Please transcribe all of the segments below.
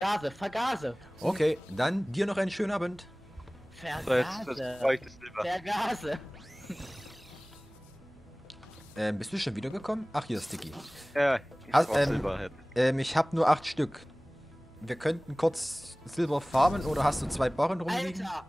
Vergase, vergase. Okay, dann dir noch einen schönen Abend. Vergase. Vergase. Ähm, bist du schon wiedergekommen? Ach, hier ist Sticky. Ja, ich Hast- ähm, Silber. Ähm, ich habe nur acht Stück. Wir könnten kurz Silber farmen oder hast du zwei Barren rumliegen? Alter,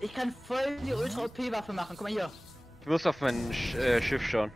ich kann voll die Ultra-OP-Waffe machen. Guck mal hier. Ich muss auf mein Sch äh, Schiff schauen.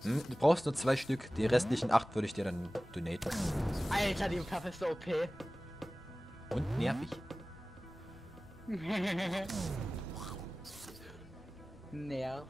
Hm, du brauchst nur zwei Stück. Die restlichen acht würde ich dir dann donaten. Alter, die Waffe ist so OP. Und nervig. Nerv.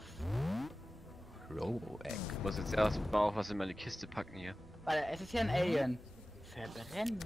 Robo-Egg. Ich muss jetzt erstmal auch was in meine Kiste packen hier. Warte, es ist hier ein Alien. Verbrenne.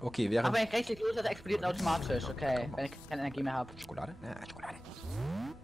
Okay, während... Aber wenn ich rechts klicke, das explodiert automatisch. Okay, wenn ich keine Energie mehr habe. Schokolade? Ja, Schokolade.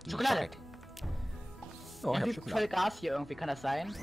Schokolade. Oh, ich hab voll. Gas hier irgendwie, kann das sein?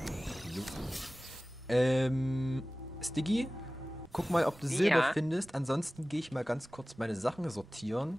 Ähm, Stiggy, guck mal, ob du Silber Ja. findest. Ansonsten gehe ich mal ganz kurz meine Sachen sortieren.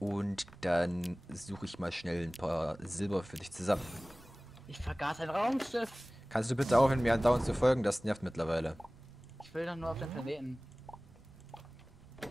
Und dann suche ich mal schnell ein paar Silber für dich zusammen. Ich vergaß ein Raumschiff. Kannst du bitte aufhören, mir andauernd zu folgen? Das nervt mittlerweile. Ich will doch nur auf den Planeten.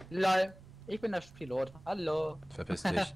Lol, ich bin der Pilot. Hallo. Verpiss dich.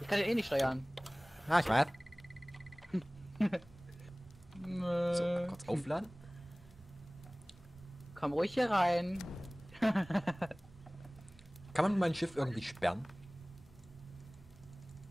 Ich kann den eh nicht steuern. ah, ich weiß. So, kurz aufladen. Komm ruhig hier rein. Kann man mein Schiff irgendwie sperren?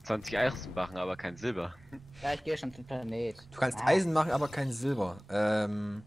20 Eisenbarren, aber kein Silber. Ja, ich gehe schon zum Planet. Du kannst Ah. Eisen machen, aber kein Silber. Ähm.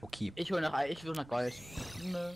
Okay. Ich hole noch, ich suche nach Gold. Nö.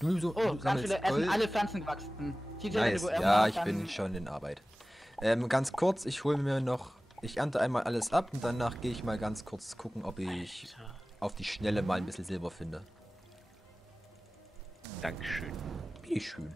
Du, so, Oh, du ganz viele, Gold. alle Pflanzen gewachsen. Nice. du Ja, ich bin schon in Arbeit. Ähm, ganz kurz, ich hole mir noch. Ich ernte einmal alles ab und danach gehe ich mal ganz kurz gucken, ob ich Alter. Auf die Schnelle mal ein bisschen Silber finde. Dankeschön. Wie schön.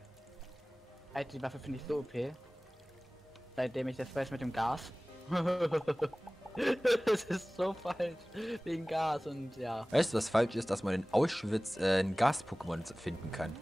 Alter, die Waffe finde ich so OP. Seitdem ich das weiß mit dem Gas. das ist so falsch. Wegen Gas und ja. Weißt du, was falsch ist, dass man in Auschwitz äh, ein Gas-Pokémon finden kann?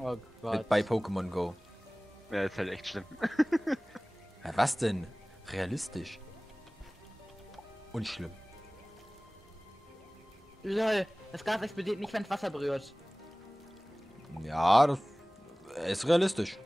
Oh Mit Gott. bei Pokémon Go. Ja, ist halt echt schlimm. Ja, was denn? Realistisch. Und schlimm. Lol, das Gas explodiert nicht, wenn es Wasser berührt. Ja, das ist realistisch.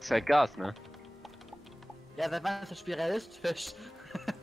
Ist halt Gas, ne? Ja, seit wann ist das Spiel realistisch?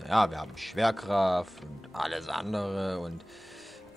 Naja, wir haben Schwerkraft und alles andere und.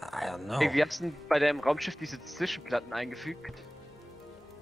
I don't know. Hey, wie hast du denn bei deinem Raumschiff diese Zwischenplatten eingefügt?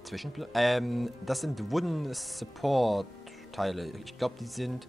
Zwischenpla ähm, das sind Wooden Support Teile. Ich glaube, die sind.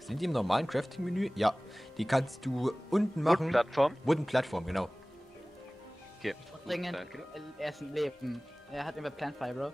Sind die im normalen Crafting-Menü? Ja. Die kannst du unten machen. Plattform? Wooden Plattform, genau. Okay. Dringend Danke. äh, erst Leben. Er hat immer Plant Fiber.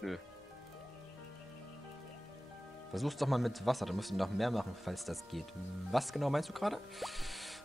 Nö. Versuch's doch mal mit Wasser, da musst du noch mehr machen, falls das geht. Was genau meinst du gerade?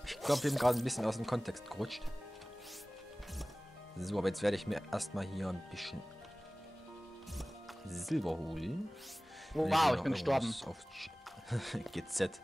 Ich glaube, wir haben gerade ein bisschen aus dem Kontext gerutscht. So, aber jetzt werde ich mir erstmal hier ein bisschen Silber holen. Oh, wow, ich bin gestorben. Auf GZ.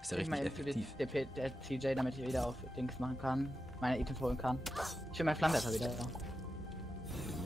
Ist ja Ich meine, richtig die effektiv. DP, der TJ, damit ich wieder auf Dings machen kann. Meine Items holen kann. Ich will meinen Flammenwerfer wieder.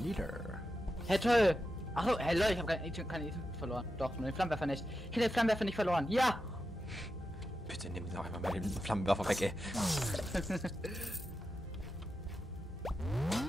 Leader. Hey, toll! Achso, hey Leute, ich habe kein Item, kein Item verloren. Doch, nur den Flammenwerfer nicht. Ich hätte den Flammenwerfer nicht verloren. Ja! Bitte nimm doch einmal meinen Flammenwerfer weg, ey.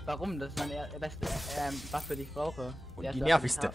Warum? Das ist meine beste ähm, Waffe, die ich brauche. Und die nervigste.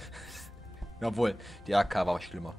Obwohl, die AK war auch schlimmer.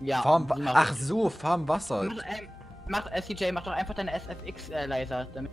Ja. Farm Ach so, Farmwasser. Mach, ähm, mach, SCJ, mach doch einfach deine SFX-Leiser, damit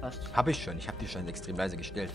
passt. Hab ich schon, ich hab die schon extrem leise gestellt.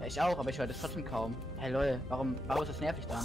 Ja, ich auch, aber ich höre das trotzdem kaum. Hey lol, warum, warum ist das nervig dann?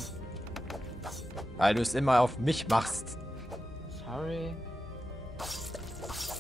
Weil du es immer auf mich machst. Sorry.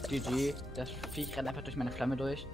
GG, das Viech rennt einfach durch meine Flamme durch.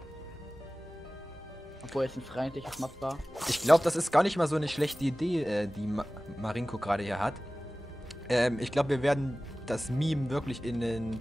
Obwohl es ein freundliches Mob war. Ich glaube, das ist gar nicht mal so eine schlechte Idee, äh, die Ma Marinko gerade hier hat. Ähm, ich glaube, wir werden das Meme wirklich in ein,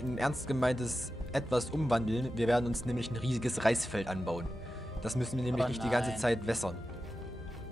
in ein ernst gemeintes etwas umwandeln. Wir werden uns nämlich ein riesiges Reisfeld anbauen. Das müssen wir nämlich Oh nicht die ganze. Zeit wässern.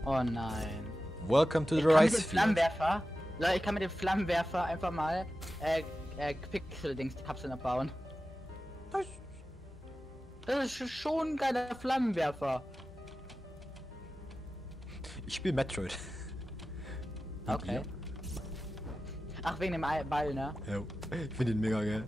Oh nein. Welcome to the Ich mit Rice Field. Leute, ich kann mit dem Flammenwerfer einfach mal äh, äh, Pixel-Dings-Kapseln abbauen. Das, das ist schon ein geiler Flammenwerfer. Ich spiele Metroid. Okay. Ach, wegen dem Ball, ne? Ja, ich finde ihn mega geil.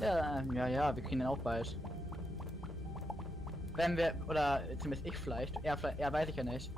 Ja, ähm, ja, ja, wir kriegen den auch bald. Wenn wir, oder zumindest ich vielleicht. Er, vielleicht- er weiß ich ja nicht.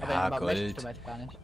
Aber Ja, aber Gold. möchte, weiß ich gar nicht.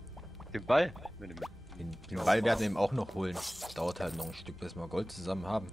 Den Ball? Den. Den, den Ball werden wir ihm auch noch holen. Dauert halt noch ein Stück, bis wir Gold zusammen haben.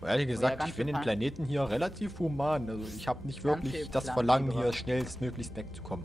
Aber ehrlich gesagt, ganz ich finde den Planeten hier relativ human. Also ich habe nicht wirklich das Verlangen, hier schnellstmöglichst wegzukommen.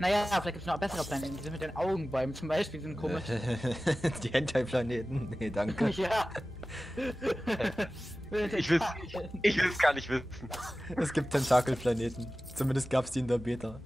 Naja, vielleicht gibt es noch bessere Planeten. Die sind mit den Augenbäumen zum Beispiel, sind komisch. Die Hentai-Planeten? Nee, danke. ja. Ich will's, ich, ich will's gar nicht wissen. es gibt Tentakelplaneten. Zumindest gab es die in der Beta.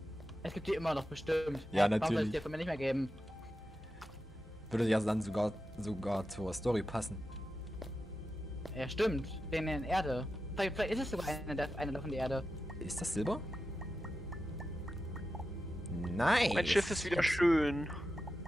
Es gibt die immer noch bestimmt. Ja, Warum soll es natürlich. die von mir nicht mehr geben? Würde ja dann sogar, sogar zur Story passen. Ja, stimmt. Wegen der Erde. Vielleicht, vielleicht ist es sogar eine, eine davon die Erde. Ist das Silber? Nein. Mein Schiff ist wieder schön.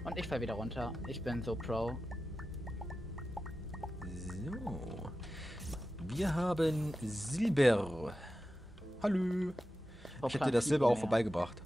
Und ich fall wieder runter. Ich bin so pro. So. Wir haben Silber. Hallo. Ich hätte dir das Silber auch vorbeigebracht.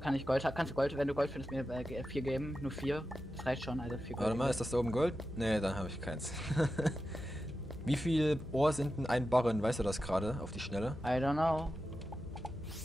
Kann ich Gold haben? Kannst du Gold, wenn du Gold findest, mir äh, vier geben? Nur vier? Das reicht schon, also vier Gold. Warte mal, ist das da oben Gold? Nee, dann habe ich keins. Wie viel Ohr sind denn ein Barren? Weißt du das gerade auf die Schnelle? I don't know.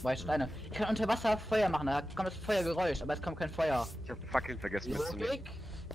Zwei Steine. Ich kann unter Wasser Feuer machen, da kommt das Feuergeräusch, aber es kommt kein Feuer. Ich hab Fackeln vergessen mitzunehmen. Logik?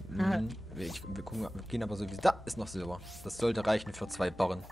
Mhm. Wir, ich, wir, gucken, wir gehen aber so wie. Da ist noch Silber. Das sollte reichen für zwei Barren.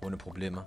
Ohne Probleme.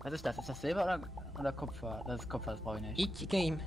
Was ist das? Ist das Silber oder, oder Kupfer? Das ist Kupfer, das brauche ich nicht. Each game.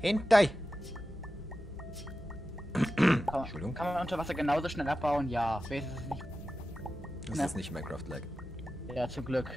Hentai. Kann man, Entschuldigung. kann man unter Wasser genauso schnell abbauen? Ja. Wenigstens ist nicht. Das Ne. ist nicht Minecraft-like. Ja, zum Glück.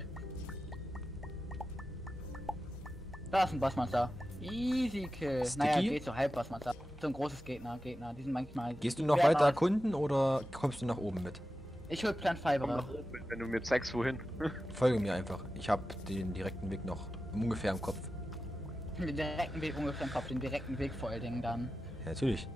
Da ist ein Bossmonster. Easy Kill. Naja, Sticky? geht so halb Bossmonster. So ein großes Gegner, Gegner. Die sind manchmal. Gehst du noch weiter raus. erkunden oder kommst du nach oben mit? Ich hol Plant Komm Fiber. nach oben, wenn du mir zeigst, wohin. Folge mir einfach. Ich habe den direkten Weg noch ungefähr im Kopf. Den direkten Weg ungefähr im Kopf. Den direkten Weg vor allen Dingen dann. Ja, natürlich.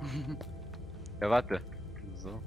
Ja, warte. So.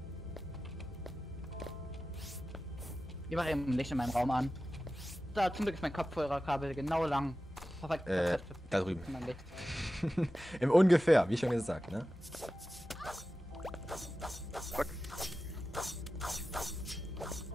Ich mache eben Licht in meinem Raum an. Da, zum Glück ist mein Kopfhörerkabel genau lang. Perfekt, Äh, da drüben. Im ungefähr, wie schon gesagt, ne? Fuck.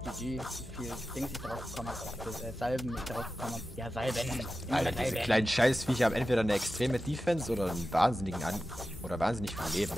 GG, wie viel Dings ich darauf bekommen habe. Äh, Salben ich darauf bekommen habe. Ja, Salben. Immer Alter, diese Salben. kleinen Scheißviecher haben entweder eine extreme Defense oder einen wahnsinnigen An... oder wahnsinnig viel Leben.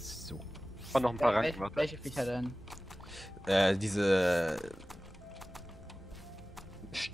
So. Und noch ein paar Ja, Ranken, welche, welche Viecher denn? Äh, diese...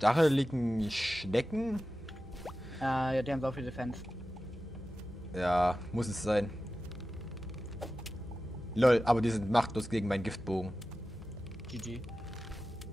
stacheligen Schnecken? Äh, ja, die haben so viel Defense. Ja, muss es sein. Lol, aber die sind machtlos gegen meinen Giftbogen. GG.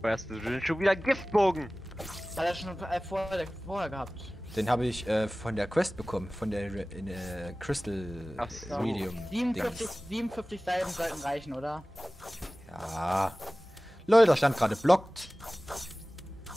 Weißt du, du schon wieder Giftbogen. Hat er schon äh, vorher, vorher gehabt. Den habe ich äh, von der Quest bekommen, von der Re- in, äh, Crystal Ach so. Medium. 57, Dings. 57 Salben sollten reichen, oder? Ja. Lol, da stand gerade blockt.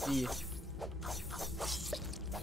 Wie?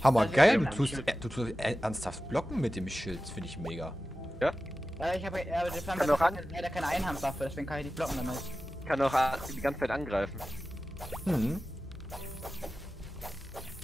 Hammer, geil. Du tust, äh, du tust äh, ernsthaft blocken mit dem Schild. Finde ich mega. Ja? Äh, ich habe ja, der Kann doch an- leider keine Einhandwaffe, deswegen kann ich nicht blocken damit. Kann auch äh, die ganze Zeit angreifen. Hm.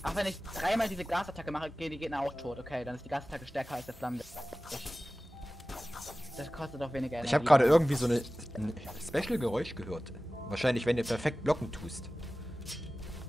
Ach, wenn ich dreimal diese Gasattacke mache, gehen die Gegner auch tot. Okay, dann ist die Gasattacke stärker als der Flammen. Das kostet doch weniger Ich habe gerade irgendwie so eine, ein Special-Geräusch gehört. Wahrscheinlich, wenn du perfekt blocken tust.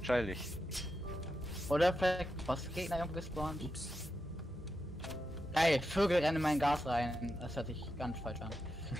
Wahrscheinlich. Oder vielleicht Bossgegner irgendwo gespawnt. Ups. Geil, Vögel rennen in mein Gas rein. Das hört sich ganz falsch an.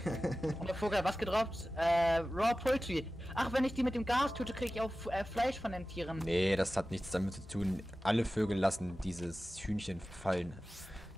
Und der Vogel hat was gedroppt? Äh, Raw Poultry. Ach, wenn ich die mit dem Gas töte, kriege ich auch äh, Fleisch von den Tieren. Nee, das hat nichts damit zu tun. Alle Vögel lassen dieses Hühnchen fallen.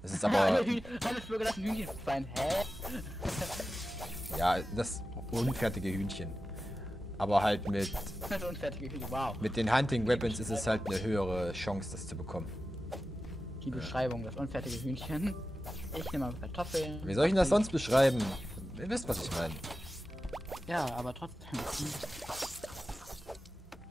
Das ist aber, alle Vögel lassen Hühnchen fallen. Hä? ja, das unfertige Hühnchen. Aber halt mit. Wow. mit den Hunting Weapons ist es halt eine höhere Chance, das zu bekommen. Die Beschreibung, das unfertige Hühnchen. Ich nehme mal Kartoffeln. Wie soll ich denn das sonst beschreiben? Ihr wisst, was ich meine. Ja, aber trotzdem.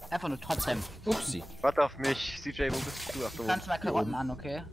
Einfach nur trotzdem. Upsi. Warte auf mich. CJ, wo bist du? Ach, Du kannst mal Karotten an, okay?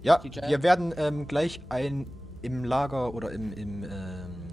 Ja, DJ? wir werden ähm, gleich ein im Lager oder im im ähm,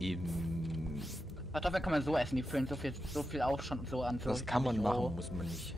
im Kartoffeln kann man so essen, die füllen so viel, so viel auf schon so an. So das kann man machen, roh. muss man nicht.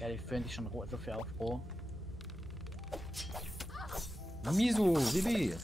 Ja, die füllen sich schon roh, so viel auf roh. Miso, Bibi.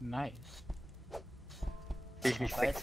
Nice. Ich nicht Weiß.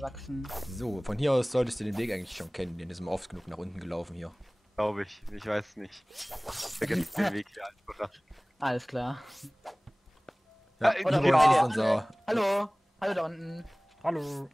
wachsen. So, von hier aus solltest du den Weg eigentlich schon kennen. Den ist immer oft genug nach unten gelaufen hier. Glaube ich. Ich weiß nicht. Vergiss den Weg hier einfach. Alles klar. Ja, Ah, Oder ja. ist unser... Hallo. Hallo da unten. Hallo.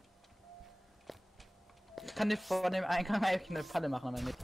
Ich kann dir vor dem Eingang eigentlich eine Falle machen, aber nicht.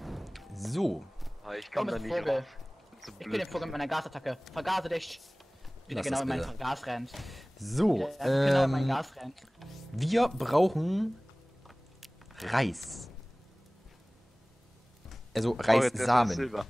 So, Ah, ich Komm, komme da ist nicht Vogel. zu Ich bin den Vogel mit meiner Gasattacke. Vergase dich. Wieder genau das in mein. Gas rennt. so, Ja, genau in mein ähm, Gas rennt. wir brauchen Reis. Also Oh, Reissamen. Silber.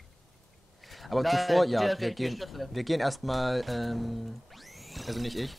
Aber zuvor, der ja, wir gehen, wir gehen erstmal, ähm, also nicht ich,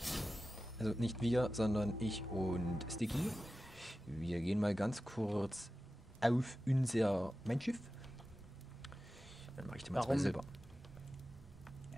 also nicht wir, sondern ich und Sticky. Wir gehen mal ganz kurz auf unser mein Schiff. Dann mache ich dir mal zwei Warum? Silber.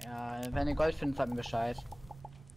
Ja, wenn ihr Gold findet, sagt mir Bescheid.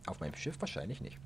Auf meinem Schiff wahrscheinlich nicht.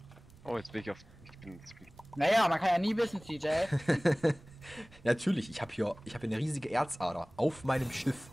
Oh, jetzt bin ich auf. Ich bin. Jetzt bin ich Naja, man kann ja nie wissen, CJ. Natürlich, ich habe hier, ich habe eine riesige Erzader auf meinem Schiff.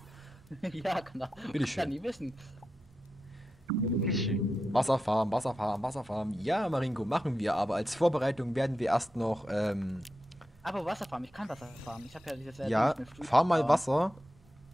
ja, genau. Bitteschön. Kann nie wissen. Wasserfarm, Wasserfarm, Wasserfarm. Ja, Marinko, machen wir, aber als Vorbereitung werden wir erst noch, ähm, Aber Wasserfarm, ich kann Wasser farmen. Ich habe ja dieses ja, fahr mal. Wasser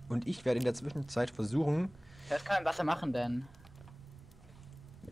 und ich werde in der Zwischenzeit versuchen, Was kann man Wasser machen denn?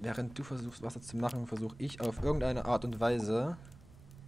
während du versuchst Wasser zu machen, versuche ich auf irgendeine Art und Weise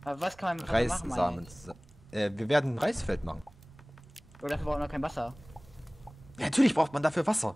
Aber was kann man mit Wasser machen, meine Reissamen. Äh, wir werden ein Reisfeld machen. Oder dafür braucht man kein Wasser. Ja, natürlich braucht man dafür Wasser.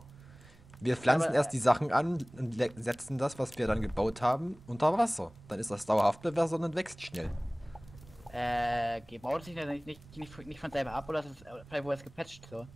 Wir pflanzen Aber, erst die Sachen an und setzen das, was wir dann gebaut haben, unter Wasser. Dann ist das dauerhaft bewässert und wächst schnell. Äh, ge- baut sich das nicht, nicht, nicht, nicht von selber ab oder ist es, äh, vielleicht wurde es gepatcht so?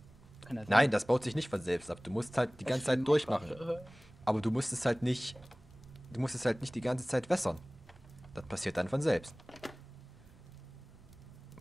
Das? Nein, das baut sich nicht von selbst ab. Du musst halt die ganze Zeit durchmachen. Aber du musst es halt nicht. Du musst es halt nicht die ganze Zeit wässern. Das passiert dann von selbst.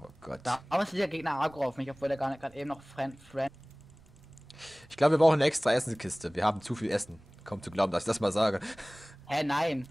Oh Gott. Da, aber es ist der Gegner aggro auf mich, obwohl der gerade eben noch Friend, Friend. Ich glaube, wir brauchen eine extra Essenskiste. Wir haben zu viel Essen. Kaum zu glauben, dass ich das mal sage. Hä, nein.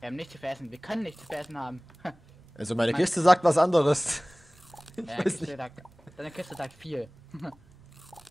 Wir haben nichts zu essen. Wir können nichts zu essen haben. Also meine Mein- Kiste sagt was anderes. Weiß Kiste, sagt, deine Kiste sagt viel.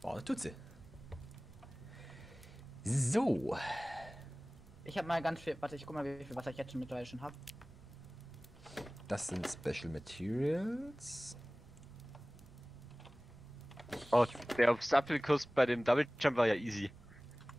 Oh, das tut sie. So. Ich habe mal ganz viel. Warte, ich guck mal, wie viel Wasser ich jetzt schon mittlerweile schon habe. Das sind Special Materials. Oh, der Obstackelkurs bei dem Double Jump war ja easy.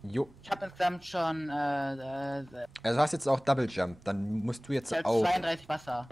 Jo. Ich habe insgesamt schon äh, äh, Also du hast jetzt auch Double Jump. Dann musst du jetzt hab auch. 32 Wasser.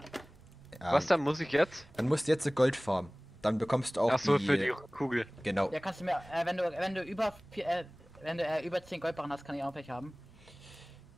Ja, Was dann muss ich jetzt? Dann musst du jetzt Gold farmen. Dann bekommst du auch Ach so, die, für die Kugel. Genau. Ja, kannst du mir, äh, wenn du, wenn du über, vier, äh, wenn du äh, über 10 Goldbarren hast, kann ich auch welche haben.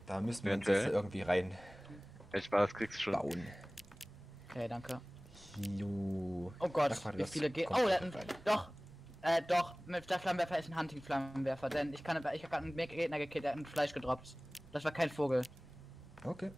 Da müssen wir uns jetzt irgendwie reinbauen. Ich Spaß kriegst du schon. Okay, danke. Jo. Oh Gott, wie das viele gehen. kommt Oh, der noch hat rein. einen, doch, äh, doch, mit der Flammenwerfer ist ein Hunting-Flammenwerfer, denn ich kann, ich habe gerade einen Gegner gekillt, der hat ein Fleisch gedroppt. Das war kein Vogel. Okay.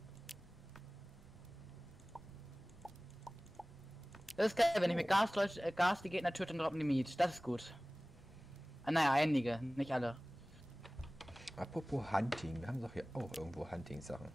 Das ist geil, wenn ich mit Gas, Leute, äh, Gas die Gegner töte und droppen die Meat. Das ist gut. Ah, naja, einige, nicht alle. Apropos Hunting, wir haben doch hier auch irgendwo Hunting-Sachen.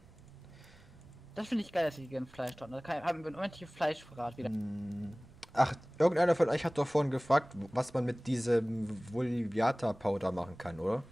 Das finde ich geil, dass sie gegen Fleisch droppen. Da kann, haben wir ein unendliches Fleischverrat wieder. Hm. Ach, irgendeiner von euch hat doch vorhin gefragt, was man mit diesem Voliviata-Powder machen kann, oder?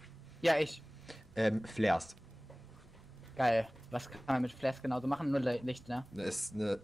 Ja, ich. Ähm, Flares. Geil. Was kann man mit Flash genauso machen? Nur Licht, ne? Das ist eine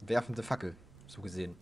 werfende Fackel, so gesehen.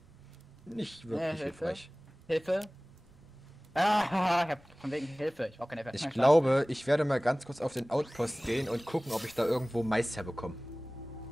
Nicht wirklich Hilfe. hilfreich. Hilfe. Ah, ich hab von wegen Hilfe. Ich brauch keine Hilfe. Ich Nein, glaube, ich werde mal ganz kurz auf den Outpost gehen und gucken, ob ich da irgendwo Mais herbekomme.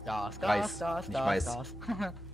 Gas, Reis, Gas, Gas, nicht Mais. Gas.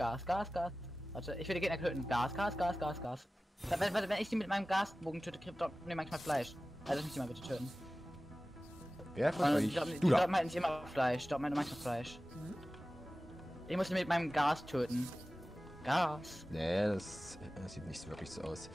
Gas, Gas, Gas. Warte, ich will die Gegner töten. Gas, Gas, Gas, Gas, Gas. Wenn, wenn, wenn ich die mit meinem Gasbogen töte, kriegt dort mir manchmal Fleisch. Also nicht immer bitte töten. Wer von euch? die droppen- die halt nicht immer Fleisch, droppen halt manchmal Fleisch. Ich muss die mit meinem Gas töten. Gas, Nee, das, das sieht nicht wirklich so aus.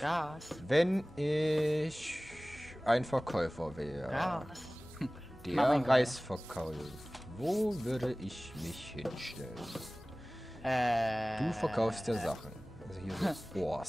Gas, Wenn ich ein Verkäufer wäre, Gas. der mal. Reis verkauft, wo würde ich mich hinstellen? Äh. Du verkaufst ja Sachen. Also hier so Ohren.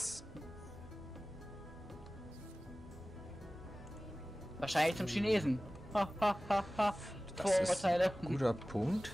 Wahrscheinlich zum Chinesen. Ha, ha, ha, ha. Das ist Vorurteile. ein guter Punkt.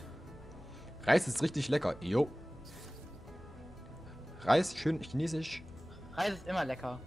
Reis ist richtig lecker. Jo. Reis schön chinesisch. Reis ist immer lecker.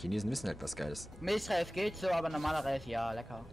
Chinesen wissen halt was Geiles. Milchreis geht so, aber normaler Reis, ja, lecker.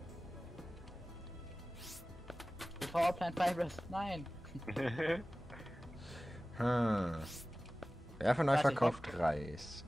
Die Frau Plant Fibrous, nein. Hm. Wer von euch ich verkauft Reis?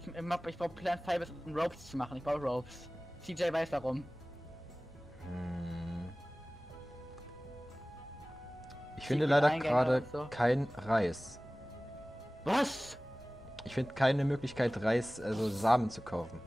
Ich, ich, brauche Plant Fibers, um Ropes zu machen. Ich brauche Ropes. CJ weiß warum. Hm. Ich finde leider gerade so. kein Reis. Was? Ich finde keine Möglichkeit, Reis, also Samen zu kaufen.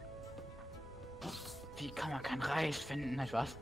Wie kann man kein Reis finden? Nein, was?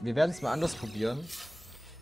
Wir werden es mal anders probieren.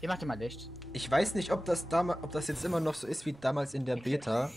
Ihr macht immer Licht. Ich weiß nicht, ob das damals, ob das jetzt immer noch so ist wie damals in der Beta,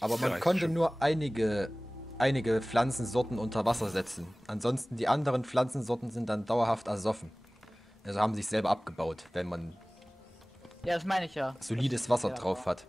aber man Vielleicht konnte schon. nur einige, einige Pflanzensorten unter Wasser setzen. Ansonsten die anderen Pflanzensorten sind dann dauerhaft ersoffen. Also haben sich selber abgebaut, wenn man Ja, das meine ich ja. solides Wasser Ja, drauf hat.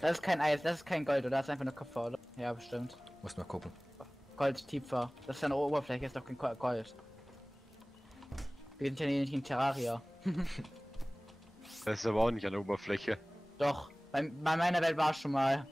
Das ist kein Eis, das ist kein Gold, oder? Das ist einfach nur Kupfer, oder? Ja, bestimmt. Muss mal gucken. Gold, Tieffer. Das ist eine Oberfläche, ist doch kein Gold. Wir sind ja nicht in Terraria. Das ist aber auch nicht an der Oberfläche. Doch, bei, bei meiner Welt war es schon mal.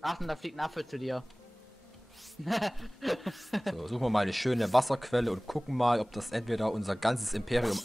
Achtung, da fliegt ein Apfel zu dir. So, suchen wir mal eine schöne Wasserquelle und gucken mal, ob das entweder unser ganzes Imperium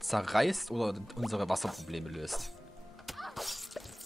zerreißt oder unsere Wasserprobleme löst.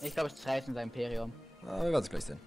Ich glaube, es zerreißt unser Imperium. Na, wir werden es gleich sehen.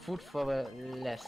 Food for less.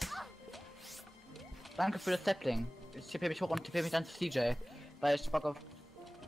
Danke für das Sapling. Ich tippe mich hoch und tippe mich dann zu CJ, weil ich Bock auf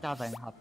Dasein hab.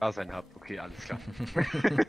Da sein habt. Okay, alles klar.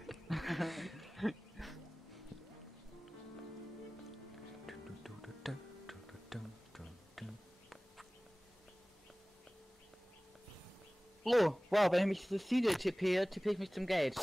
Oh, wow, wenn ich mich zu CJ tippe, tippe ich mich zum Gate.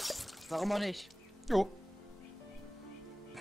Warum auch nicht? Jo,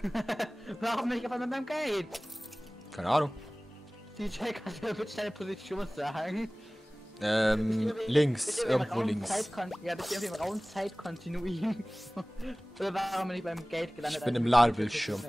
Warum bin ich auf einmal beim Gate? keine Ahnung. CJ, kannst du mir bitte deine Position sagen? Ähm, links, irgendwo links. Zeitkon ja, bist du irgendwie im Raum Zeitkontinuum? Oder warum bin ich beim Gate gelandet? Ich bin im ich- Ladebildschirm.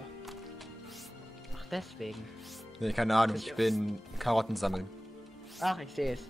Ach, deswegen. Nee, keine Ahnung, ich bin Karotten sammeln. Ach, ich sehe es.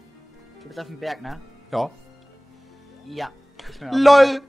Du bist auf dem Berg, ne? Ja. Ja. Ich. LOL!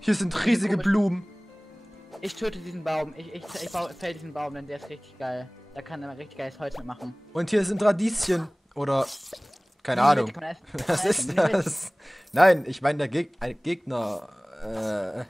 Hier sind riesige. Blumen. Ich töte diesen Baum. Ich, ich, ich baue, fäll diesen Baum, denn der ist richtig geil. Da kann er richtig geiles Holz mitmachen. Und hier sind Radieschen. Oder. Keine mit, Ahnung. man Was man ist das? Nein, ich meine der Geg ein Gegner. Äh.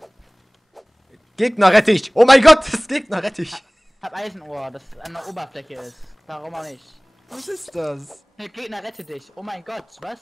Gegnerrettich! Oh mein Gott, das ist Gegnerrettich! Hab Eisenohr, das an der Oberfläche ist. Warum auch nicht? Was ist das? Herr Gegner, rette dich. Oh mein Gott, was?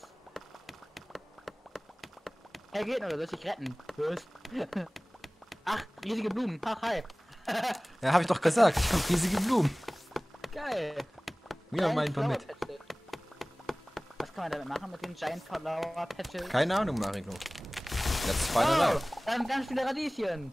Herr Gegner, du sollst dich retten. Was? Ach, riesige Blumen. Ach, hi. Ja, hab ich doch gesagt. Ich hab riesige Blumen. Geil. Wieder Giant mal ein paar mit. Was kann man damit machen mit den Giant Flower Patches? Keine Ahnung, Marino. Let's find Oh, out. da sind ganz viele Radieschen.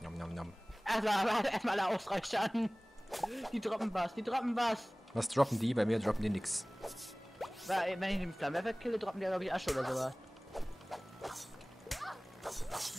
Nom, nom, nom. Erstmal, erstmal alle ausreichern. Die droppen was, die droppen was. Was droppen die? Bei mir droppen die nix. Weil, Wenn ich den Flammenwerfer kille, droppen die, glaube ich, Asche oder sowas.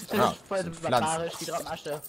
Das Ah, ist voll so barbarisch, die droppen Asche.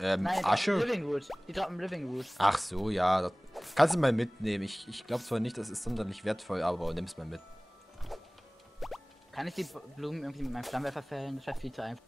Ähm, Nein, die Asche? droppen Living Wood. Die droppen Living Wood. Ach so, ja. Das kannst du mal mitnehmen. Ich, ich glaube zwar nicht, das ist sonderlich wertvoll, aber nimm's mal mit. Kann ich die Blumen irgendwie mit meinem Flammenwerfer fällen? Das wäre viel zu einfach.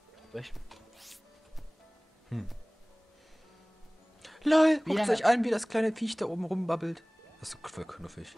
LOL, Wie guckt euch an, wie das kleine Viech da oben rumbabbelt. Das ist voll knuffig.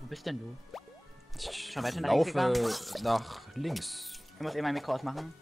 Wo bist denn du? Ich Schon weiter nach laufe links nach links. Ich muss eben mein Mikro ausmachen.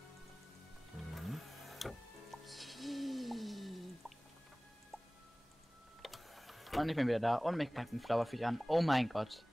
Und ich bin wieder da und mich greift ein Flowerfisch an. Oh mein Gott.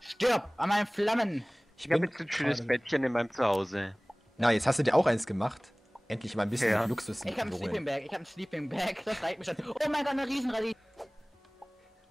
Stirb an meinen Flammen! Ich habe jetzt ein schönes gerade- Bettchen in meinem Zuhause. Na, jetzt hast du dir auch eins gemacht. Endlich mal ein bisschen Ja. Luxus Ich hab ein Sleeping. Bag, ich hab ein Sleeping Bag. Das reicht mir schon. Oh mein Gott, eine Riesenradieschen.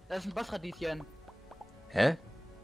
Das ist ein Bossradieschen. Hä?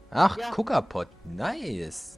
Ach, Ja. Cookerpot. Nice.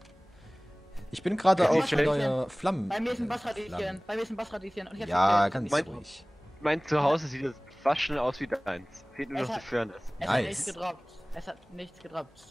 Ich bin gerade auf vielleicht- neue Flammen. Bei mir ist ein äh, Bossradieschen. Bei mir ist ein Bossradieschen. Und ich hab Ja, ganz. Mein- ruhig. Mein Zuhause sieht fast schnell aus wie deins. Fehlt nur Es noch die hat- Furnace. Es hat Nice. nichts gedroppt. Es hat nichts gedroppt.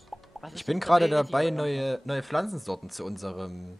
Was Ich bin gerade dabei, neue, neue Pflanzensorten zu unserem.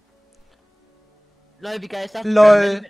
Lol, wie geil ist das? Lol.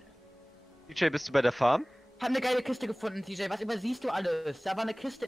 DJ, bist du bei der Farm? Hab eine geile Kiste gefunden, TJ. Was übersiehst du alles? Da war eine Kiste.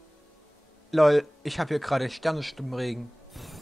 Lol, ich habe hier gerade Sternenstimmenregen.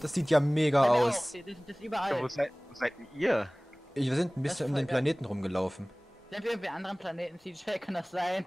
Das sieht ja mega Meine aus. Das, das ist Ja, überall. wo, seid, wo seid ihr? Ich, wir sind ein bisschen um den geil. Planeten rumgelaufen. Sind wir irgendwie anderen Planeten, CJ? Kann das sein?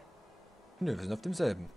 Nö, wir sind auf demselben.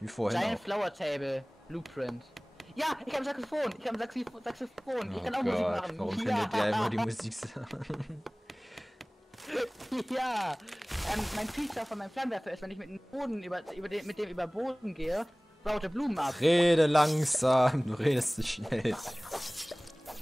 Wie vorhin Giant auch. Flower Table. Blueprint. Ja, ich habe Saxophon. Ich habe Saxophon. Saxophon. ich kann auch Oh Musik Gott, machen. warum ja. findet ihr immer die Musik? Ja. Ähm, mein Feature von meinem Flammenwerfer ist, wenn ich mit dem Boden über, über den, mit dem über Boden gehe, baut der Blumen ab. Rede langsam, du redest zu schnell.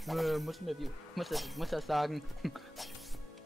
Nö, muss mir. Muss das, muss das sagen.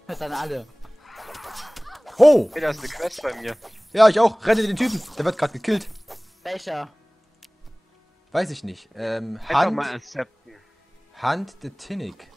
Das dann alle. Ho! Hey, da ist eine Quest bei mir. Ja, ich auch. Rette den Typen. Der wird gerade gekillt. Welcher? Weiß ich nicht. Ähm, Hand, mal accepten. Hand de Tinnig.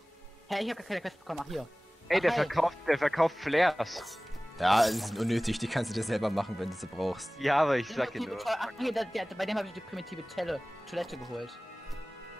Hä, ich habe gar keine Quest bekommen. Ach, hier. Ey, der hi. verkauft, der verkauft Flares. Ja, es ist unnötig. Die kannst du dir selber machen, wenn du sie brauchst. Ja, aber ich sag dir nur. Ach, hier, der, der, bei dem habe ich die primitive Telle, Toilette geholt.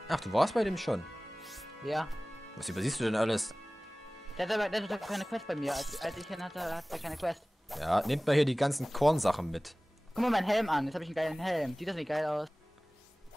Ach, du warst bei dem schon. Ja. Was übersiehst du denn alles? Der hat aber der hatte keine Quest bei mir. Als, als ich ihn hatte, hatte er keine Quest. Ja, nehmt mal hier die ganzen Kornsachen mit. Guck mal meinen Helm an. Jetzt habe ich einen geilen Helm. Sieht das nicht geil aus?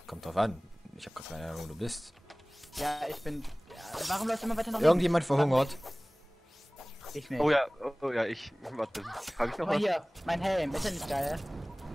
Kommt drauf an. Ich habe gerade keine Ahnung, wo du bist. Ja, ich bin. Ja, warum läuft immer weiter nach Irgendjemand links? verhungert. Ich nicht. Oh ja, oh ja, ich. Warte. Hab ich noch mal was? hier, mein Helm. Ist ja nicht geil.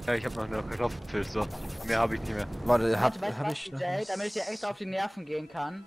Ja, ich hab noch eine Kartoffelpilz, so. Mehr habe ich nicht mehr. Warte, hab, Warte, hab was, ich was? Damit ich dir extra auf die Nerven gehen kann.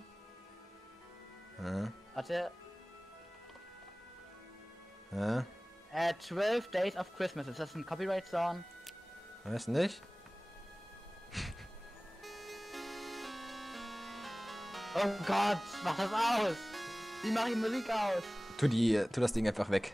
Hä? Warte. Hä? Äh, 12 Days of Christmas. Ist das ein Copyright-Song? Weiß nicht? Oh Gott, mach das aus! Wie mache ich Musik aus? Tu, die, tu das Ding einfach weg.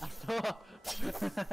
Ach so.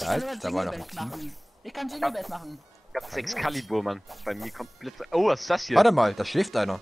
Da, Ich kann ist, da war noch ein machen. Ich kann Jingle Bells machen. Ich hab sechs Excalibur, Mann. Bei mir kommt Blitze. Oh, was ist das hier? Warte mal, da schläft einer.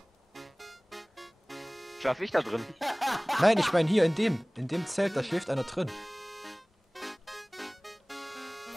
Schlaf ich da drin? Nein, ich meine hier in dem, in dem Zelt, da schläft einer drin.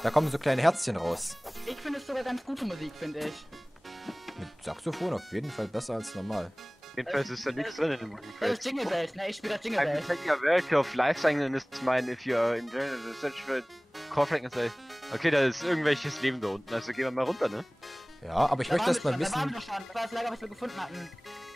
Da kommen so kleine Herzchen raus. Ich finde es sogar ganz gute Musik, finde ich. Mit Saxophon auf jeden Fall besser als normal. Jedenfalls ist da nichts drin in dem Das ist. Jingle Bells, ne? Ich spiele das Jingle I'm Bells. taking a variety of life and it's mine if you are in general research for core frequency. Okay, da ist irgendwelches Leben da unten, also gehen wir mal runter, ne? Ja, aber ich Da möchte erst mal schon, Da waren wissen. wir schon. Das war das Lager, was wir gefunden hatten.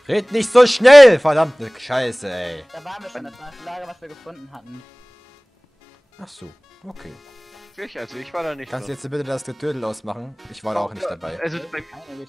Red nicht so schnell! Verdammte Scheiße, ey. Da waren wir schon. Das war das Lager, was wir gefunden hatten. Ach so, okay. Ich, also ich war da nicht Kannst du jetzt bitte das Getödel ausmachen? Ich war da auch nicht dabei. Also bei,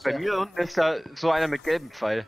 bei mir unten ist da so einer mit gelbem Pfeil.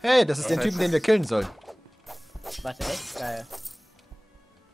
Hey, das ist Was Typen, den wir killen sollen. Was echt geil.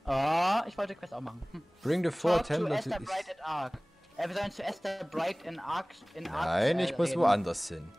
Oh, ich wollte Quest auch machen. Hm. Bring the four Templar to Esther. Bright at Ark. Äh, wir sollen zu Esther Bright in Ark in Ark. Nein, äh, ich muss reden. woanders hin.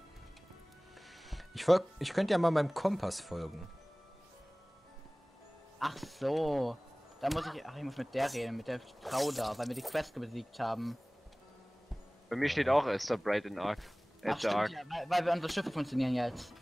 Ich folg, ich könnte ja mal meinem Kompass folgen. Ach so. Da muss ich. Ach, ich muss mit der reden, mit der Frau da, weil wir die Quest besiegt haben. Bei mir steht auch Esther Bright in Ark. Ach, stimmt, Ark. ja, weil, weil wir unsere Schiffe funktionieren jetzt.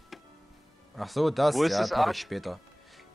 Ach so, das, Wo ist ja, das mache Ark? ich später.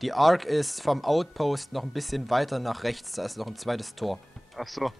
Die Ark ist vom Outpost noch ein bisschen weiter nach rechts, da ist noch ein zweites Tor. Ach so.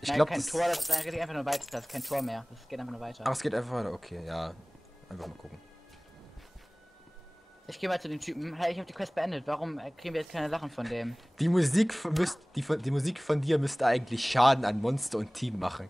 Ich glaube, kein das... Tor, das ist einfach nur weiter. Das ist kein Tor mehr. Das geht einfach nur weiter. Ach, es geht einfach weiter, okay, ja. Einfach mal gucken. Ich gehe mal zu den Typen. Hey, ich habe die Quest beendet. Warum äh, kriegen wir jetzt keine Sachen von dem? Die Musik, von- müsst, die, von- die Musik von dir müsste eigentlich Schaden an Monster und Team machen.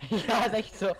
ja, ist echt so. Hä,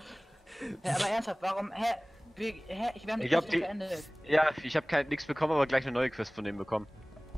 aber ernsthaft, warum? Hä? Wir, hä? Ich, wir haben die Ich hab Quest die- beendet. Ja, ich habe kein nichts bekommen, aber gleich eine neue Quest von dem bekommen.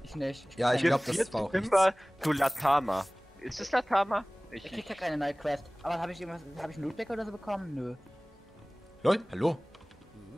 Ich nicht. Ja, ich krieg glaub, keine- das war auch Timber to Latama. Ist es Latama? Ich, Ich krieg ja keine neue Quest. Aber habe ich irgendwas. Habe ich einen Lootback oder so bekommen? Nö. Lol, hallo?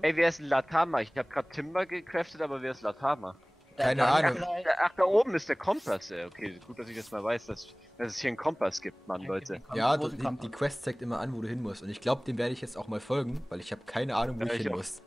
Ey, wer ist ein Latama? Ich habe gerade Timber gecraftet, aber wer ist Latama? Da- Keine da- Ahnung. da- Ach, ach, da oben ist der Kompass, ey. Okay, gut, dass ich das mal weiß, dass, dass es hier einen Kompass gibt, Mann, Leute. Ja, die, die? Quest zeigt immer an, wo du hin musst. Und ich glaube, dem werde ich jetzt auch mal folgen, weil ich habe keine Ahnung, wo Ja, ich ich hin auch. muss.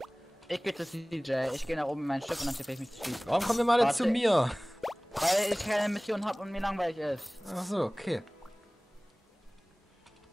Ich gehe zu CJ. Ich gehe nach oben in mein Schiff und dann tippe ich mich zu schießen. Warum kommen wir mal Warte. zu mir? Weil ich keine Mission habe und mir langweilig ist. Ach so, okay.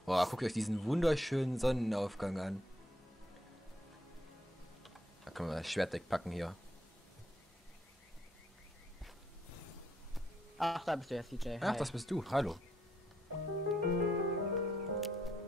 Boah, guckt euch diesen wunderschönen Sonnenaufgang an. Da können wir das Schwertdeck packen hier. Ach, da bist du ja, CJ. Ach, Hi. das bist du. Hallo.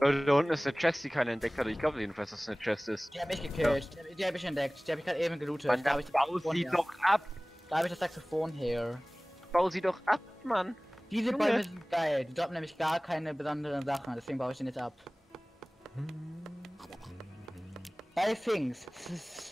Leute, da unten ist eine Chest, die keiner entdeckt hat. Ich glaube jedenfalls, dass es eine Chest ist. Die hab ich gekillt. Die, die hab ich entdeckt. Die hab ich gerade eben gelootet. Mann, da da hab ich das bau Saxophon sie her. doch ab! Da hab ich das Saxophon her. Bau sie doch ab, Mann! Diese Junge. Bäume sind geil. Die droppen nämlich gar keine besonderen Sachen. Deswegen baue ich den jetzt ab. Hell things.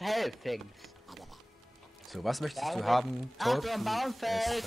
Hell things. So, was möchtest Ja, du haben? Achtung, Toten Baum fällt.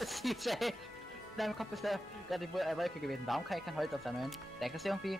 Escape CJ. In deinem Kopf ist ja gerade die Wo- Wolke gewesen. Warum kann ich kein Holz aufsammeln? Leckt es irgendwie?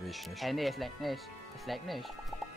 Will ich nicht. Hä, nee, es leckt nicht. Es leckt nicht.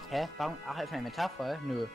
Hä? Warum? Ach, ist mein Inventar voll? Nö.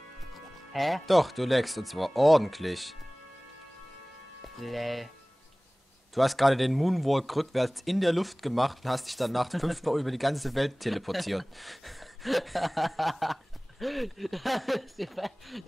Hä? Doch, du leckst und zwar ordentlich. Lä. Du hast gerade den Moonwalk rückwärts in der Luft gemacht und hast dich danach fünfmal über die ganze Welt teleportiert. das, ist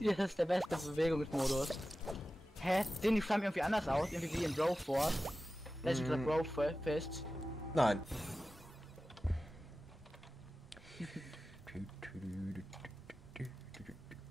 die, das ist der beste Bewegungsmodus. Hä? Sehen die Flammen irgendwie anders aus? Irgendwie wie in Bro Force? Legend of Bro Fist. Nein.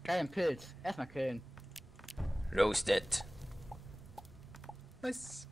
Geilen Pilz. Erstmal killen. Roasted. Nice.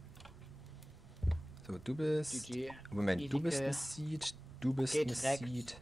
So, du bist. GG. Moment, du Easy bist kill. eine Seed. Du bist Geht eine direkt. Seed.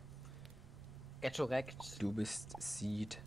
Get direkt. Du bist Seed.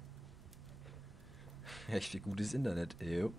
Echt wie gutes Internet. Jo.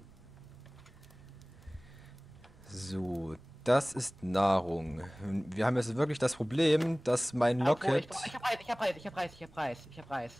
So, das ist Nahrung. Wir haben jetzt wirklich das Problem, dass mein Ah, oh, ich, Locket. brauch- ich hab Reis, ich hab Reis, ich hab Reis, ich hab Reis, ich hab Reis.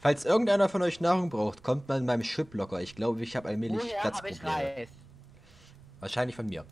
Falls irgendeiner von euch Nahrung braucht, kommt mal in meinem Chip locker. Ich glaube, ich habe allmählich Woher hab ich Platzprobleme. Reis? Wahrscheinlich von mir.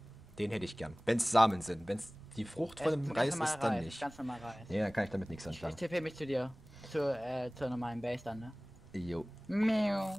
Den hätte ich gern. Wenn es Samen sind. Wenn es die Frucht von dem Reis ist, dann Reis, nicht. Ganz normal Reis. Nee, dann kann ich damit nichts Ich, ich anfangen. tippe mich zu dir. Zu, äh, zur normalen Base dann, ne? Jo. Miau.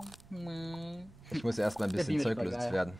Ich muss erstmal ein bisschen Beam ist Zeug voll geil. loswerden.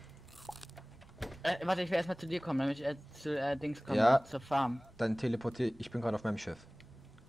Äh, warte, ich will erstmal zu dir kommen, damit ich äh, zu äh, Dings komme, Ja. zur Farm. Dann teleportiere ich. bin gerade auf meinem Schiff.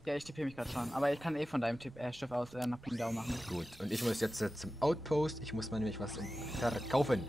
Ja, ich tippe mich gerade schon. Aber ich kann eh von deinem Tipp, äh, Schiff aus äh, nach Pingdau machen. Gut. Und ich muss jetzt äh, zum Outpost. Ich muss mal nämlich was verkaufen.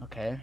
Okay.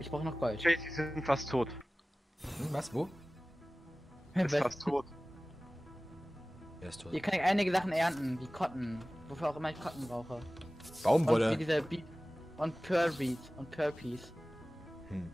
Ich brauche noch Gold. Okay, sie sind fast tot. Hm, was? Wo? Ist fast tot. Er ist tot. Hier kann ich einige Sachen ernten, wie Cotton. Wofür auch immer ich Cotton brauche. Und wie Baumwolle. und Pearl Beat und Pearl Piece. Hm.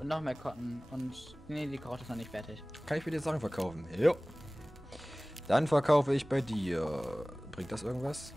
Und noch mehr Cotton. Und. Nee, die Karotte ist noch nicht fertig. Kann ich mir die Sachen verkaufen? Jo. Dann verkaufe ich bei dir. Bringt das irgendwas?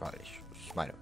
War ich. Ist meine.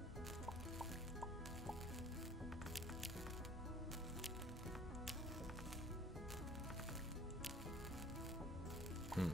Hm.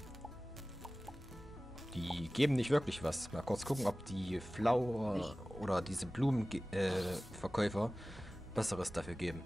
Die geben nicht wirklich was. Mal kurz gucken, ob die Flower oder diese Blumenverkäufer äh, Besseres dafür geben.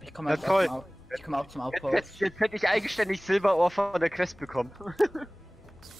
Ich komme auch, toll. Zum Au- ich komme auch zum Jetzt, Outpost. jetzt, jetzt hätte ich eigenständig Silberohr von der Quest bekommen.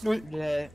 Nee,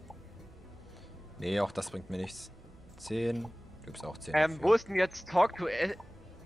auch das bringt mir nichts. 10. Gibt's auch 10. ähm, dafür. wo ist denn jetzt Talk to S-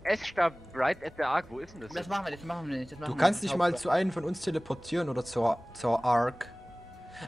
S-Stab Bright at the Ark? Wo ist denn das? Das jetzt? machen wir, das machen wir nicht. Das machen Du wir kannst nicht. dich mal zu einem von uns teleportieren oder zur, zur Ark.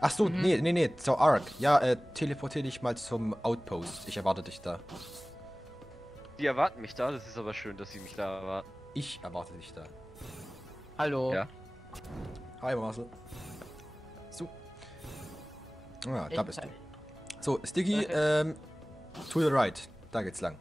Ach so, Mhm. nee, nee, nee, zur Ark. Ja, äh, teleportier dich mal zum Outpost. Ich erwarte dich da. Die erwarten mich da, das ist aber schön, dass sie mich da erwarten. Ich erwarte dich da. Hallo. Ja. Hi, Marcel. So. Ja, da Ich- bist du. So, Sticky, Okay. ähm, to the right. Da geht's lang.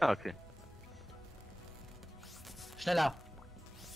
Ja, okay. Schneller.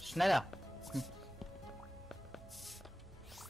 Schneller. Hm.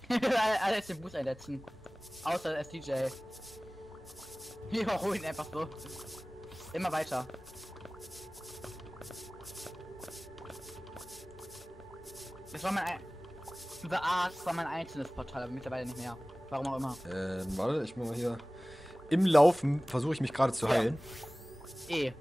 Alle- Alles den Boost einsetzen. Außer SDJ. Wir überholen ihn einfach so. Immer weiter. Das war mein ein The Ark war mein einzelnes Portal, aber mittlerweile nicht mehr. Warum auch immer. Ähm, warte, ich muss mal hier. Im Laufen versuche ich mich gerade zu Ja. heilen. Eh.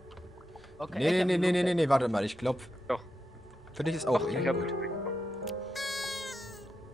Okay. Nee, nee, nee, nee, nee, nee, nee, warte mal, ich glaube. Doch. Für dich ist auch Doch, eh ich hab- gut.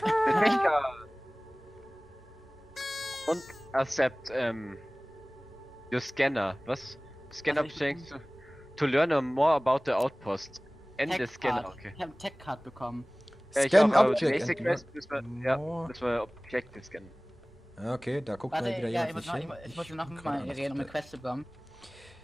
Und accept, ähm, your scanner. Was? Scanner Also saying to, to learn more about the outpost. End the scanner, okay. Ich habe einen Tech Card bekommen. Ja, ich Scan auch, Object Basic Quest müssen wir, ja, müssen wir Objekte scannen. Ja, okay, da guckt Warte, mal wieder ja, ich jemand muss noch, ich, ich muss noch mal reden, um eine. Quest zu bekommen.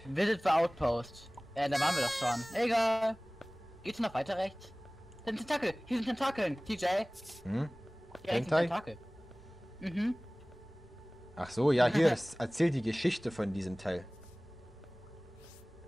Visit the Outpost. Äh, da waren wir doch schon. Egal. Geht's noch weiter rechts? Da sind Tentakel. Hier sind Tentakeln. TJ. Hier Hm? rechts sind? Tentakel. Mhm. Ach so, ja, hier es erzählt die Geschichte von diesem Teil.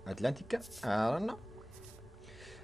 Atlantica? I don't know.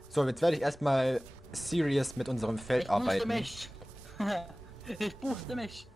So, jetzt werde ich erstmal serious mit unserem Feld Ich booste arbeiten. mich. ich booste mich.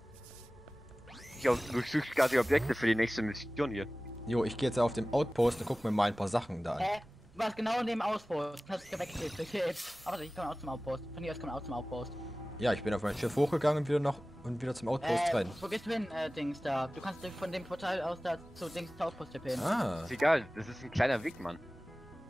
Ich, ich suche gerade die Objekte für die nächste Mission hier. Jo, ich gehe jetzt auf dem Outpost und guck mir mal ein paar Sachen da an. Hä? Du warst genau in dem Auspost. Hast dich weggeklickt. Aber ich komme auch zum Outpost. Von hier aus komme auch zum Outpost. Ja, ich bin auf mein Schiff hochgegangen und wieder noch und wieder zum Outpost Äh, rein. wo gehst du hin, äh, Dings da? Du kannst dich von dem Portal aus da zu Dings Outpost tippen. Ah, Ist egal, das ist ein kleiner Weg, Mann.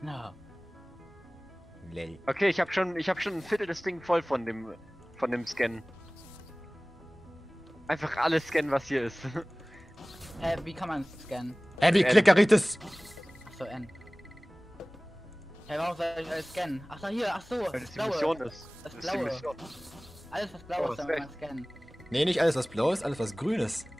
Na. lay. Okay, ich habe schon, ich habe schon ein Viertel des Ding voll von dem, von dem Scan. Einfach alles scannen, was hier ist. Äh, wie kann man scannen? Heavy Ähm. Clickeritis! Achso, N. Hey, warum soll ich alles scannen? Ach da hier, ach so, Weil das das die blaue. Mission ist. Das ist die Blaue. Mission. Alles was blau Oh, ist, hast dann kann recht. man scannen. Nee, nicht alles was blau ist, alles was grün ist.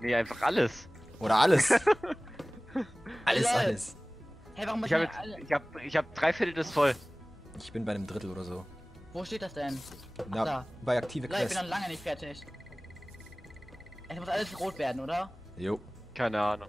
Nee, einfach alles. Oder alles. alles, Lol. alles. Hey, warum Ich habe wir alle... ich hab, ich hab drei Viertel des voll. Ich bin bei einem Drittel oder so. Wo steht das denn? Na, da. bei aktive Leute, ich bin Quest. noch lange nicht fertig. Es muss alles rot werden, oder? Jo. Keine Ahnung.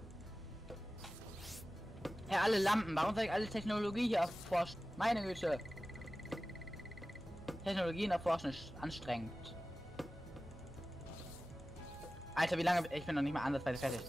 Ja, alle Lampen. Warum soll ich alle Technologie hier erforschen? Meine Güte. Technologien erforschen ist anstrengend. Alter, wie lange... Ich bin noch nicht mal ansatzweise fertig.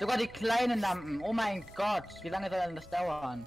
Sogar die kleinen Lampen. Oh mein Gott. Wie lange soll denn das dauern?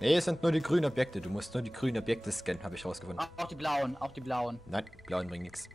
Nee, es sind nur die grünen Objekte. Du musst nur die grünen Objekte scannen, habe ich rausgefunden. Auch, auch die blauen. Auch die blauen. Nein, blauen bringen nichts.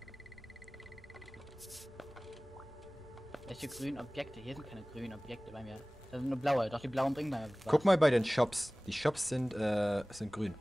Welche grünen Objekte? Hier sind keine grünen Objekte bei mir. Das sind nur blaue. Doch die blauen bringen bei mir was. Guck mal bei den Shops. Die Shops sind, äh, sind grün.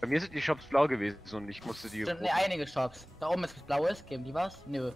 Bei mir sind die Shops blau gewesen und ich musste die. Stimmt, ne, einige Shops. Da oben ist was blaues. Geben die was? Nö.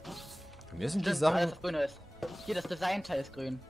Bei mir sind die Stimmt, Sachen. alles was grün ist. Hier, das Designteil ist grün.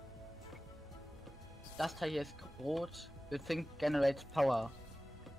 Das Teil hier ist rot. We think generates power.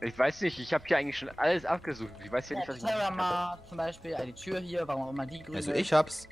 Ich weiß nicht, ich habe hier eigentlich schon alles abgesucht. Ich weiß ja Ja, nicht, was ich. Terramar zum Beispiel, äh, die Tür hier, warum auch immer die grün Also ich hab's.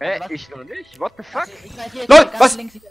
Hä? was- Ich noch nicht? What the fuck? Also, ich weiß hier, LOL, was? links hier.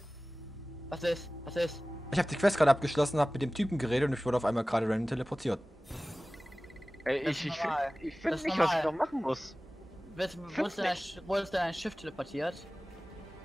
Was ist? Was ist? Ich habe die Quest gerade abgeschlossen, habe mit dem Typen geredet und ich wurde auf einmal gerade random teleportiert. Ey, Das ich, ich finde normal. find nicht, was ich normal. noch machen muss. Wo ist denn dein, Sch- wo ist denn dein Schiff teleportiert?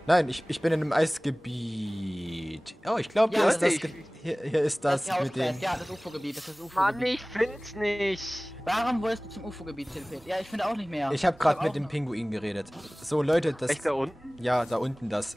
Nein, ich, ich bin in einem Eisgebiet. Oh, ich glaube, Ja, hier, das ist das ist- Ge- hier, hier ist das ist die mit. Hausquest, Ja, das UFO-Gebiet, das ist das Mann, UFO-Gebiet. ich find's nicht. Warum wurdest du zum UFO-Gebiet teleportiert? Ja, ich finde auch nicht mehr. Ich habe gerade hab mit dem noch- Pinguin geredet. So, Leute, das... Echt da unten? Ja, da unten das.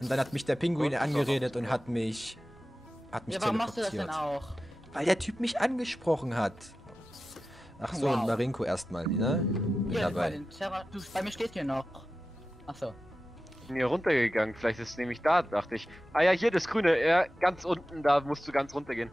Und dann hat mich der Pinguin ist doch angeredet und hat mich... Hat mich Ja, warum machst du das denn auch? Weil der Typ mich angesprochen hat. Ach so, Wow. und Marinko erstmal, ne? Mit Hier, dabei. bei den Terra du, bei mir steht hier noch. Achso. Ich hier runtergegangen. Vielleicht ist es nämlich da, dachte ich. Ah ja, hier das Grüne. Ja, ganz unten, da musst du ganz runtergehen.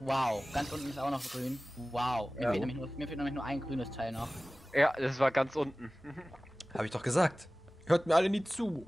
Wow, ganz unten ist auch noch grün. Wow. Mir, Ja. fehlt, nämlich nur, mir fehlt nämlich nur ein grünes Teil noch. Ja, das war ganz unten. Hab ich doch gesagt. Hört mir alle nie zu.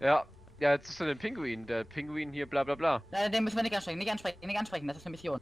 ja, ja, jetzt ist er der Pinguin. Der Pinguin hier, bla bla bla. Nein, den müssen wir nicht ansprechen, nicht ansprechen, nicht ansprechen, das ist eine Mission.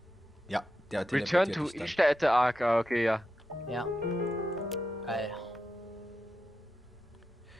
Ja, der Return teleportiert to. Ishta at the Ark. Ah, okay, ja. Ja. Geil.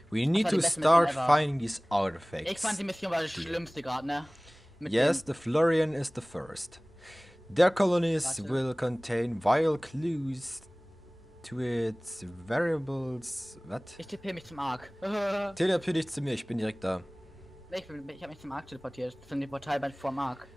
We need to start finding these artifacts. Ich fand die Mission war das Die- schlimmste gerade, ne? Mit Yes, the Florian is the first. Their colonies Warte. will contain vile clues to its variables. Was? Dem, ich tippe mich zum Ark. Teleportier dich zu mir, ich bin direkt da. ich bin- ich habe mich zum Ark teleportiert. Von dem Portal bei vor Ark.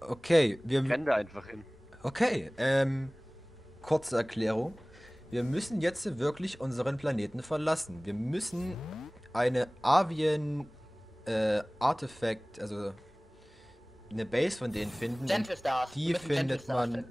Okay, wir. Renn da einfach hin. Okay, ähm. Kurze Erklärung. Wir müssen jetzt wirklich unseren Planeten verlassen. Wir müssen eine Avian äh, Artifact, also eine Base von denen finden. Gentle Stars. die findet man-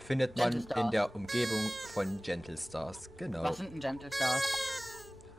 findet man Gentle in der Umgebung von Gentle Stars. Genau. Was sind denn Gentle Stars?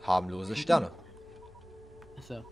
Harmlose Sterne. Achso.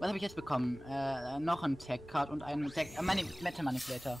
Was habe ich jetzt bekommen? Äh, noch ein Tech Card und ein Tech äh, Mani Metal Manipulator.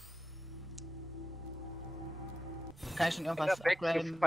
Kann ich schon irgendwas upgraden?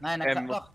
Nein, Ähm, klar, doch.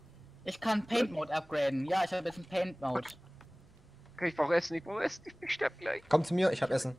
Ich kann Paint Mode upgraden. Ja, ich habe jetzt einen Paint Mode. Okay, ich brauche Essen, ich brauche Essen, ich, ich sterb gleich. Komm zu mir, ich hab Essen.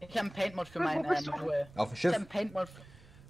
Ich habe einen Paint Mode für Ja, wo mein äh, bist du? Modul. Auf dem Schiff. habe einen Paint Mode.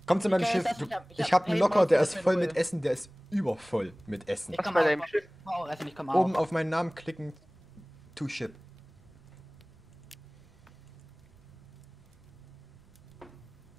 Komm zu meinem Schiff. Du, Ich hab- ich ich hab hab einen Locker, der ist voll mit Essen, der ist übervoll mit Essen. Ich Was komm bei auch. deinem Schiff? Ich komm auch essen, ich komme Oben auf meinen Namen klicken. To ship.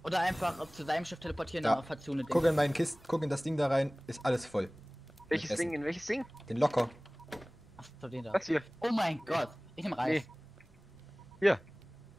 Oder einfach zu seinem Schiff teleportieren, Da. dann auf Ding. Guck in meinen Kisten, guck in das Ding da rein, ist alles voll. Welches. Ding, in welches Ding? Den Locker. Achso, den da. Das hier. Oh mein Gott. Ich nehme Reis. Nee. Hier.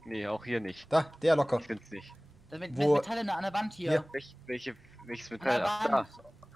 Nee, auch hier nicht. Da, der Locker. Ich find's nicht. Das mit, Wo- mit Metall in der- an der Wand hier. Hier. Welch, welche, welches Metall? der Ach,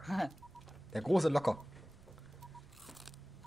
da. Der große Locker.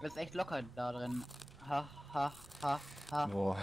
Das ist echt locker da drin. Ha, ha, ha, ha. Boah.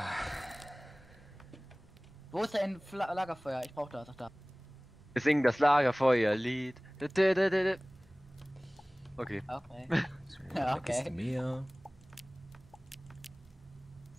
Wo ist dein Fla Lagerfeuer? Ich brauch das. Ach da. Wir singen das Lagerfeuerlied. Okay, Okay. So, Ja, okay. mehr.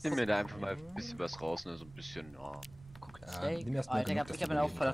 nimm mir da einfach mal ein bisschen was raus, ne? So ein bisschen, ja. Guck, Ja, Steak. nimm erst Oh, mal ich genug, ich hab du mir auch voll.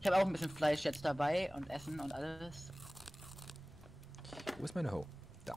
Ich habe auch ein bisschen Fleisch jetzt dabei und Essen und alles. Wo ist meine Ho? Da.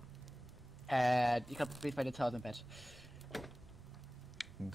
Äh, ich glaube, ich bei dir zu Hause im Bett. Gut.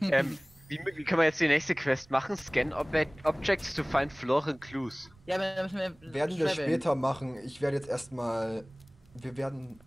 ähm, wie, wie kann man jetzt die nächste Quest machen? Scan Object, Objects to find Floren Clues. Ja, aber müssen wir. werden wir später machen. Ich werde jetzt erstmal. Wir werden.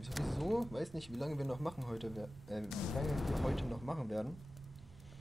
Sowieso, weiß nicht, wie lange wir noch machen heute. Äh, wie lange wir heute noch machen werden.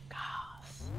Gas.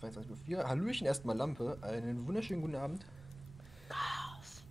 22.04 Uhr. Hallöchen erstmal Lampe. Einen wunderschönen guten Abend. Gas.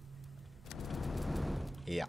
Ja.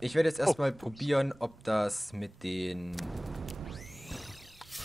Ich werde jetzt erstmal probieren, ob das mit den.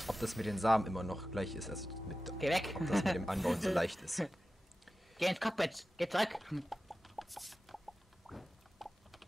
Ob das mit den Samen immer noch gleich ist. Also mit, Geh weg. ob das mit dem Anbauen so leicht ist. Geh ins Cockpit. Geh zurück.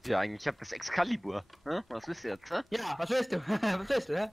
Ja, eigentlich hab das Excalibur. Ne? Was wisst ihr jetzt, hä? Ja, was willst du? was willst du, hä?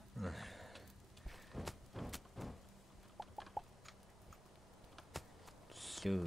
So.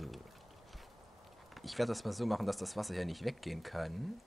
Ich werde das mal so machen, dass das Wasser hier nicht weggehen kann.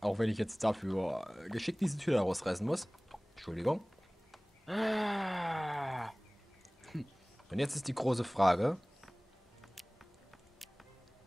Auch wenn ich jetzt dafür geschickt diese Tür da rausreißen muss. Entschuldigung. Und jetzt ist die große Frage.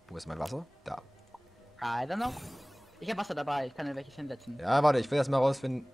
Wo ist mein Wasser? Da. I don't know. Ich hab Wasser dabei. Ich kann dir welches hinsetzen. Ja, warte, ich will erst mal rausfinden.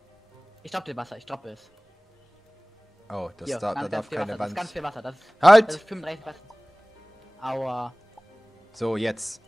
Ich droppe dir Wasser. Ich droppe es. Oh, das Hier, da, da darf keine Wasser. Das ist ganz Wand. viel Wasser. Das ist, Halt! das ist 35 Wasser. Aua. So, jetzt.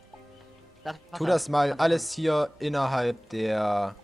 Das Tu das mal Wasser- alles hier innerhalb der.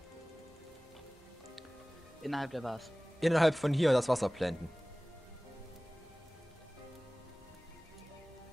Innerhalb der was. Innerhalb von hier das Wasser blenden.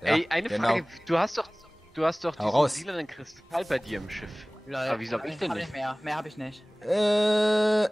Ja, Ey, eine genau. Frage. Du hast doch, du hast doch Hau diesen lilanen Kristall bei dir im Schiff. Lol. Aber wieso hab ich denn hab nicht? mehr. Mehr habe ich nicht. Äh.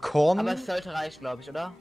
Korn. Aber es sollte reichen, glaube ich, oder?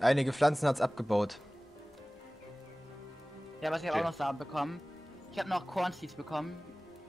Einige Pflanzen hat's abgebaut. Ja, was ich Okay. habe auch noch Samen bekommen. Ich habe noch Corn Seeds bekommen.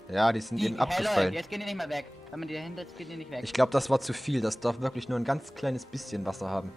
Ja, die sind Die, eben hey Leute, jetzt gehen die nicht mehr weg. Wenn man die hinsetzt, gehen die nicht weg. Ich glaube, das war zu viel. Das darf wirklich nur ein ganz kleines bisschen Wasser haben.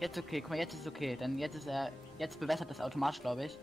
Jetzt okay, guck mal, jetzt ist okay. Denn jetzt ist er. Jetzt bewässert das automatisch, glaube ich.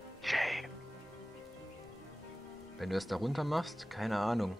Wenn du es da runter machst, keine Ahnung.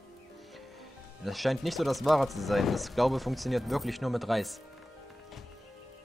Das scheint nicht so das Wahre zu sein. Das glaube funktioniert wirklich nur mit Reis.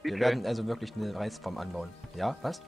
Wir Okay. werden also wirklich eine Reisform anbauen. Ja, was?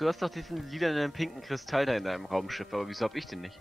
Du hast doch diesen lilanen pinken Kristall da in deinem Raumschiff, aber wieso hab ich den nicht?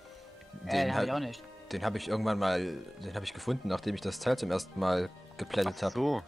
äh, Den den habe ich hab- auch nicht. Den habe ich irgendwann mal, den habe ich gefunden, nachdem ich das Teil zum ersten Mal geplättet habe. so.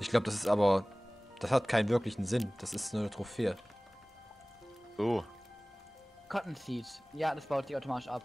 Ich glaube, das ist aber, das hat keinen wirklichen Sinn. Das ist nur eine Trophäe. So. Cotton Seed. Ja, das baut sich automatisch ab.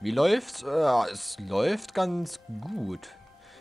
Wie läuft's? Ja, es läuft ganz gut.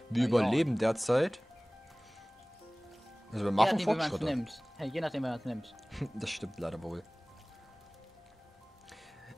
Wir Ja, überleben derzeit. Also wir Je machen nachdem, wie man es Fortschritte. nimmt. Hey, je nachdem, wie man es nimmt. Das stimmt leider wohl.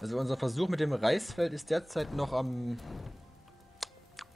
Also unser Versuch mit dem Reisfeld ist derzeit noch am...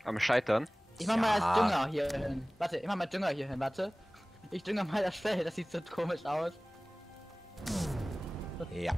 Am Scheitern. Ich mach mal Ja. als Dünger hier hin. Warte, ich mach mal Dünger hier hin, warte. Ich dünger mal das Feld, das sieht so komisch aus. Ja.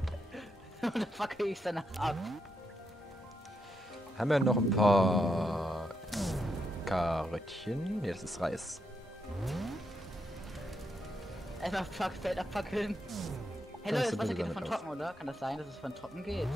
Und dann fackel ich danach ab. Haben wir noch ein paar... Karöttchen? Ne, das ist Reis. Erstmal fuck, Feld abfackeln. Hey Leute, das Wasser geht von aus? trocken, oder? Kann das sein, dass es von trocken geht?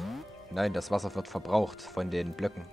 Nein, das Wasser wird verbraucht von den Blöcken.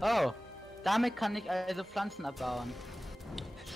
Oh, damit kann ich also Pflanzen abbauen.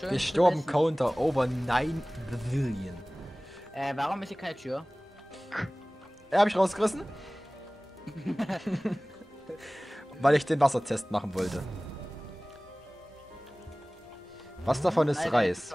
Schön Gestorben. Counter over 9 Billion. Äh, warum ist hier keine Tür? Ja, hab ich rausgerissen? Weil ich den Wassertest machen wollte. Was davon ist Nein, Reis?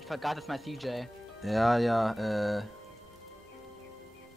Ich vergaß es mal CJ. Ja, ja, äh.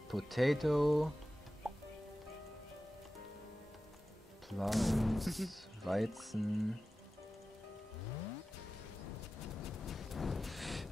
Potato. Plants, Weizen.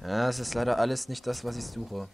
Ja, es ist leider alles nicht das, was ich suche.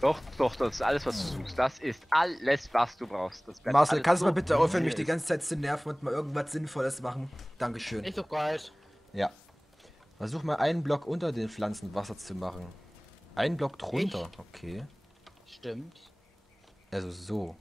Doch, doch, das ist alles, was du suchst. Das ist alles, was du brauchst. Marcel, kannst du mal bitte aufhören, mich die ganze Zeit zu nerven und mal irgendwas Sinnvolles machen? Dankeschön. Ich such Gold. Ja. Versuch mal einen Block unter den Pflanzen Wasser zu machen. Einen Block drunter. Okay. Stimmt. Also so.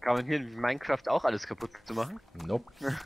Kann man hier in Minecraft auch alles kaputt zu machen? Nope.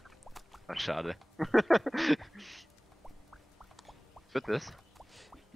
Ach, schade. Wird das?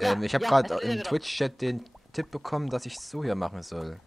Ja, ähm, ich habe ja, gerade es im Twitch-Chat den Tipp bekommen, dass ich so hier machen soll.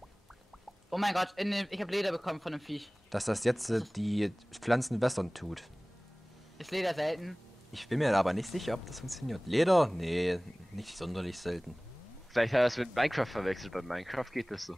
Oh mein Gott, in dem, ich habe Leder bekommen von dem Viech. Dass das jetzt äh, die Pflanzen wässern tut. Ist Leder selten? Ich bin mir aber nicht sicher, ob das funktioniert. Leder? Nee, nicht sonderlich selten. Vielleicht hat er es mit Minecraft verwechselt. Bei Minecraft geht das so.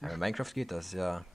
Ja, bei Minecraft geht das, ja.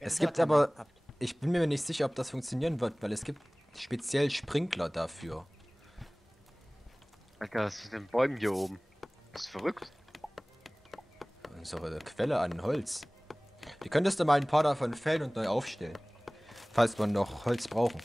Es gibt aber-. Ich bin mir nicht sicher, ob das funktionieren wird, weil es gibt speziell Sprinkler dafür. Alter, was ist mit den Bäumen hier oben? Das ist verrückt. Unsere Quelle an Holz. Die könntest du mal ein paar davon fällen und neu aufstellen. Falls wir noch Holz brauchen.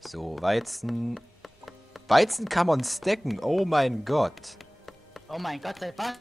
So, Weizen. Weizen kann man stacken. Oh mein Gott. Oh mein Gott, seit wann?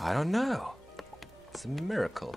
I don't know. It's a miracle.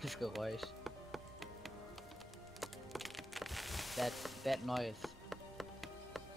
Das Geräusch. That, that noise.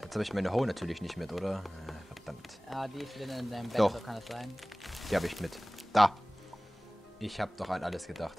Jetzt habe ich meine Hoe natürlich nicht mit, oder? Äh, verdammt. Ah, die ist drin in deinem Bett, Doch. so kann das sein. Die habe ich mit. Da. Ich habe doch an alles gedacht.